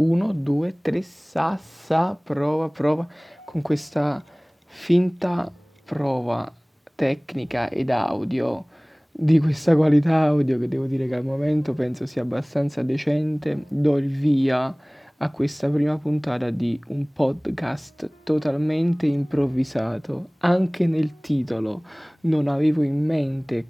1, 2, 3, sa, sa, prova, prova, con questa finta prova tecnica ed audio di questa qualità audio che devo dire che al momento penso sia abbastanza decente, do il via a questa prima puntata di un podcast totalmente improvvisato. Anche nel titolo non avevo in mente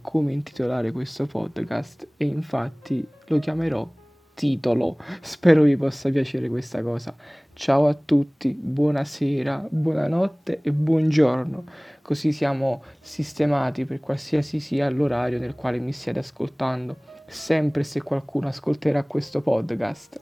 come intitolare questo podcast e infatti lo chiamerò titolo. Spero vi possa piacere questa cosa. Ciao a tutti, buonasera, buonanotte e buongiorno. Così siamo sistemati per qualsiasi sia l'orario nel quale mi stiate ascoltando. Sempre se qualcuno ascolterà questo podcast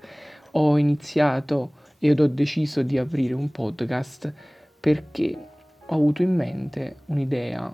ho iniziato ed ho deciso di aprire un podcast perché ho avuto in mente un'idea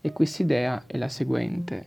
e quest'idea è la seguente.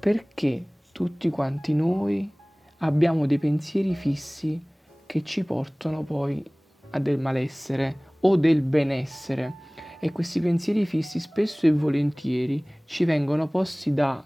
Perché tutti quanti noi abbiamo dei pensieri fissi che ci portano poi a del malessere o del benessere e questi pensieri fissi spesso e volentieri ci vengono posti da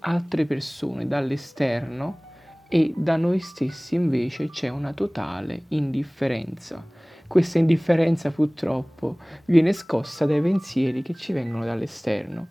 altre persone, dall'esterno e da noi stessi invece c'è una totale indifferenza. Questa indifferenza purtroppo viene scossa dai pensieri che ci vengono dall'esterno.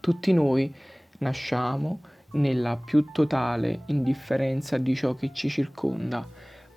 Tutti noi nasciamo nella più totale indifferenza di ciò che ci circonda.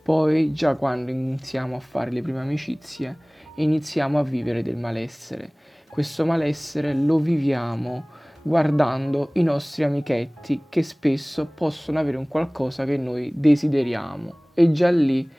Poi, già quando iniziamo a fare le prime amicizie, iniziamo a vivere del malessere. Questo malessere lo viviamo guardando i nostri amichetti che spesso possono avere un qualcosa che noi desideriamo e già lì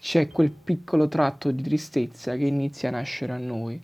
c'è quel piccolo tratto di tristezza che inizia a nascere a noi.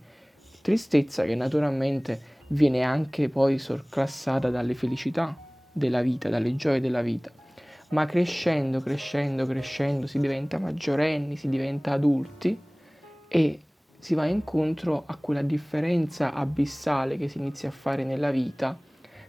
Tristezza che naturalmente viene anche poi sorclassata dalle felicità della vita, dalle gioie della vita. Ma crescendo, crescendo, crescendo si diventa maggiorenni, si diventa adulti e si va incontro a quella differenza abissale che si inizia a fare nella vita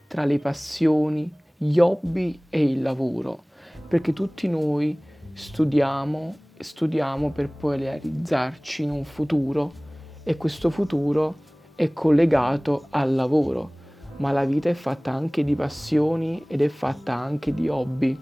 tra le passioni, gli hobby e il lavoro, perché tutti noi studiamo, studiamo per poi realizzarci in un futuro e questo futuro è collegato al lavoro, ma la vita è fatta anche di passioni ed è fatta anche di hobby.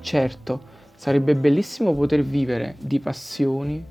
Certo, sarebbe bellissimo poter vivere di passioni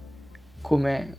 come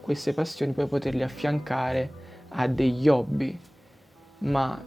queste passioni poi poterle affiancare a degli hobby, ma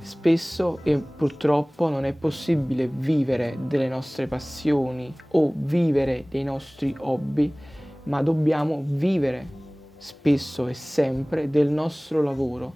spesso e purtroppo non è possibile vivere delle nostre passioni o vivere dei nostri hobby, ma dobbiamo vivere spesso e sempre del nostro lavoro,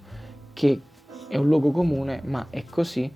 che è un luogo comune, ma è così.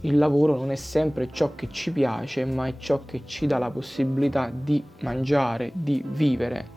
Il lavoro non è sempre ciò che ci piace, ma è ciò che ci dà la possibilità di mangiare, di vivere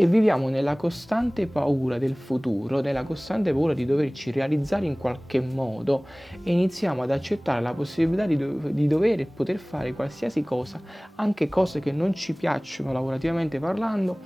e viviamo nella costante paura del futuro, nella costante paura di doverci realizzare in qualche modo e iniziamo ad accettare la possibilità di, do- di dover e poter fare qualsiasi cosa, anche cose che non ci piacciono lavorativamente parlando,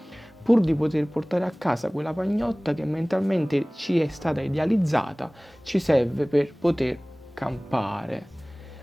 pur di poter portare a casa quella pagnotta che mentalmente ci è stata idealizzata, ci serve per poter campare.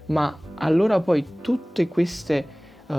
Ma allora poi tutte queste uh,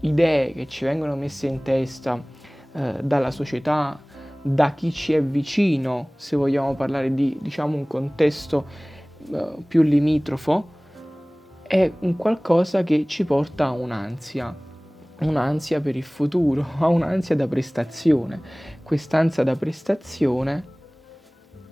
idee che ci vengono messe in testa, eh, dalla società, da chi ci è vicino, se vogliamo parlare di diciamo, un contesto eh, più limitrofo, è un qualcosa che ci porta a un'ansia, un'ansia per il futuro, a un'ansia da prestazione. Quest'ansia da prestazione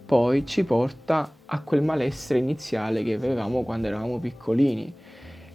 poi ci porta a quel malessere iniziale che avevamo quando eravamo piccolini,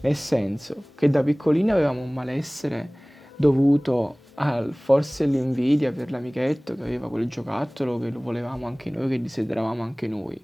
nel senso che da piccolini avevamo un malessere dovuto ah, forse l'invidia per l'amichetto che aveva quel giocattolo che lo volevamo anche noi, che desideravamo anche noi.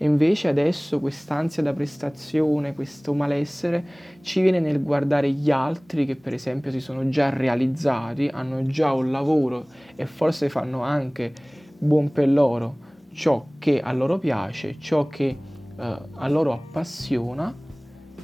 E invece adesso quest'ansia da prestazione, questo malessere ci viene nel guardare gli altri che per esempio si sono già realizzati, hanno già un lavoro e forse fanno anche buon per loro ciò che a loro piace, ciò che eh, a loro appassiona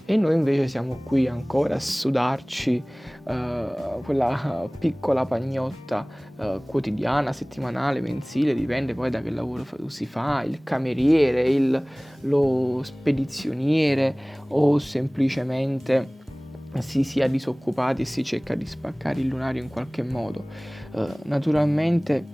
e noi invece siamo qui ancora a sudarci uh, quella piccola pagnotta uh, quotidiana, settimanale, mensile, dipende poi da che lavoro si fa, il cameriere, il, lo spedizioniere o semplicemente si sia disoccupati e si cerca di spaccare il lunario in qualche modo. Uh, naturalmente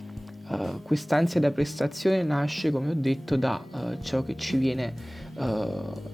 uh, quest'ansia da prestazione nasce, come ho detto, da uh, ciò che ci viene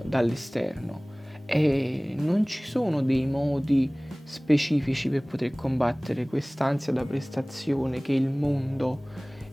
dall'esterno e non ci sono dei modi specifici per poter combattere quest'ansia da prestazione che il mondo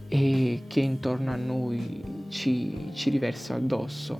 e che intorno a noi ci, ci riversa addosso,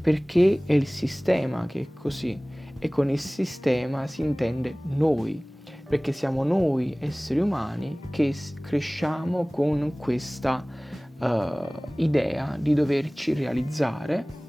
perché è il sistema che è così e con il sistema si intende noi, perché siamo noi esseri umani che cresciamo con questa uh, idea di doverci realizzare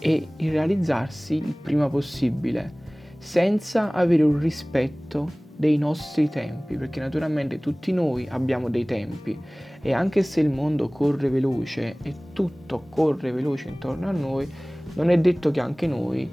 e il realizzarsi il prima possibile, senza avere un rispetto dei nostri tempi, perché naturalmente tutti noi abbiamo dei tempi e anche se il mondo corre veloce e tutto corre veloce intorno a noi, non è detto che anche noi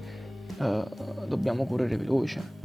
uh, dobbiamo correre veloce.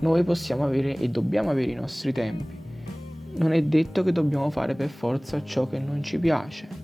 Noi possiamo avere e dobbiamo avere i nostri tempi. Non è detto che dobbiamo fare per forza ciò che non ci piace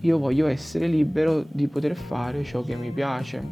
io voglio essere libero di poter fare ciò che mi piace,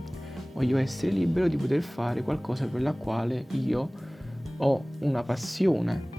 voglio essere libero di poter fare qualcosa per la quale io ho una passione.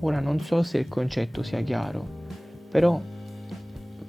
Ora non so se il concetto sia chiaro, però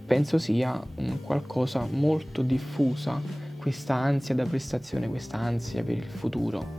penso sia un qualcosa molto diffusa, questa ansia da prestazione, questa ansia per il futuro.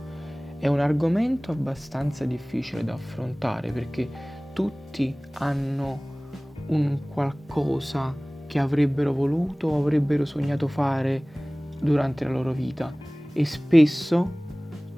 È un argomento abbastanza difficile da affrontare perché tutti hanno un qualcosa che avrebbero voluto o avrebbero sognato fare durante la loro vita e spesso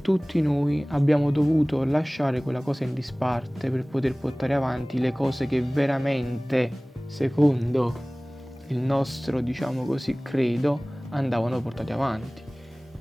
tutti noi abbiamo dovuto lasciare quella cosa in disparte per poter portare avanti le cose che veramente, secondo il nostro, diciamo così, credo, andavano portate avanti.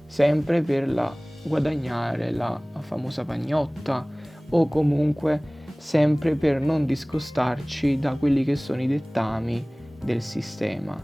Sempre per la guadagnare la famosa pagnotta o comunque sempre per non discostarci da quelli che sono i dettami del sistema.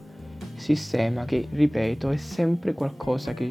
Sistema che, ripeto, è sempre qualcosa che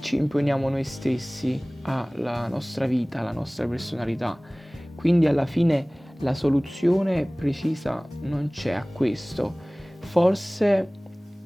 ci imponiamo noi stessi alla nostra vita, alla nostra personalità. Quindi alla fine la soluzione precisa non c'è a questo. Forse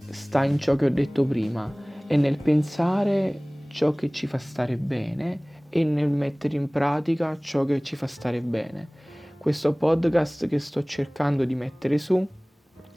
sta in ciò che ho detto prima e nel pensare ciò che ci fa stare bene e nel mettere in pratica ciò che ci fa stare bene. Questo podcast che sto cercando di mettere su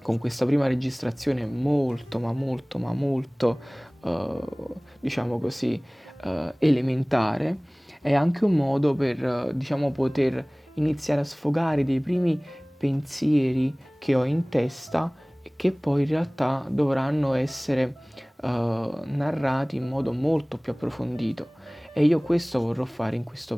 con questa prima registrazione molto, ma molto, ma molto, uh, diciamo così, uh, elementare, è anche un modo per, uh, diciamo, poter iniziare a sfogare dei primi pensieri che ho in testa e che poi in realtà dovranno essere narrati in modo molto più approfondito. E io questo vorrò fare in questo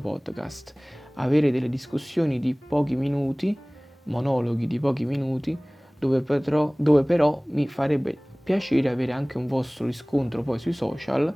podcast, avere delle discussioni di pochi minuti, monologhi di pochi minuti, dove, potrò, dove però mi farebbe piacere avere anche un vostro riscontro poi sui social,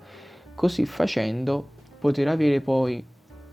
così facendo poter avere poi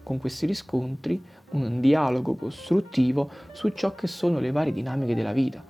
con questi riscontri un dialogo costruttivo su ciò che sono le varie dinamiche della vita.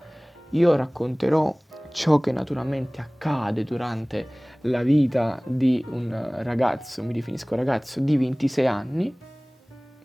Io racconterò ciò che naturalmente accade durante la vita di un ragazzo, mi definisco ragazzo, di 26 anni.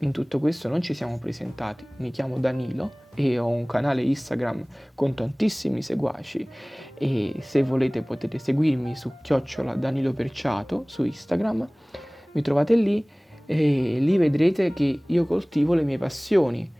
In tutto questo non ci siamo presentati, mi chiamo Danilo e ho un canale Instagram con tantissimi seguaci. E se volete potete seguirmi su chiocciola Danilo Perciato su Instagram, mi trovate lì e lì vedrete che io coltivo le mie passioni,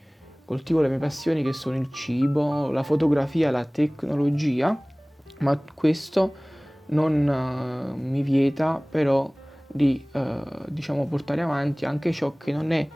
coltivo le mie passioni che sono il cibo, la fotografia, la tecnologia, ma questo non uh, mi vieta però di uh, diciamo portare avanti anche ciò che non è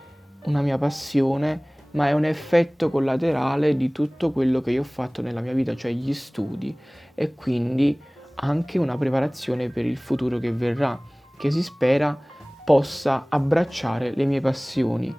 una mia passione ma è un effetto collaterale di tutto quello che io ho fatto nella mia vita, cioè gli studi e quindi anche una preparazione per il futuro che verrà, che si spera possa abbracciare le mie passioni.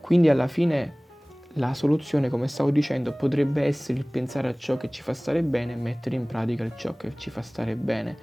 Quindi alla fine la soluzione, come stavo dicendo, potrebbe essere il pensare a ciò che ci fa stare bene e mettere in pratica ciò che ci fa stare bene.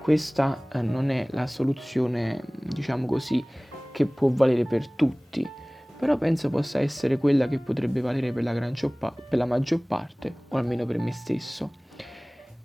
Questa eh, non è la soluzione, diciamo così, che può valere per tutti però penso possa essere quella che potrebbe valere per la, per la maggior parte, o almeno per me stesso.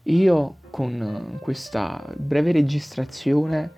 Io con questa breve registrazione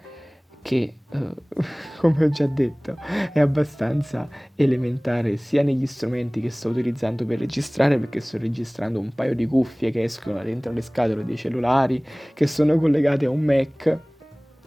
che, eh, come ho già detto, è abbastanza elementare sia negli strumenti che sto utilizzando per registrare, perché sto registrando un paio di cuffie che escono dentro le scatole dei cellulari, che sono collegate a un Mac,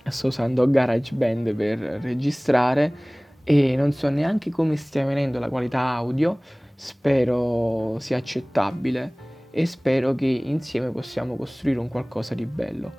sto usando GarageBand per registrare e non so neanche come stia venendo la qualità audio, spero sia accettabile e spero che insieme possiamo costruire un qualcosa di bello.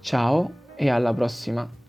Ciao e alla prossima!